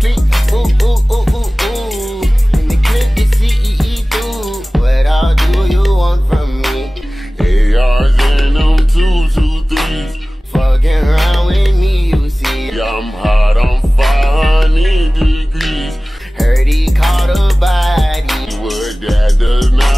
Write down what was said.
click, ooh, ooh, ooh, ooh, ooh. In the click, it's CEE through. What all do you want from me? ARs and them two, two, threes. Fucking around with me, you see. Yeah, I'm hot on 500 degrees. Heard he caught a body. What that does not.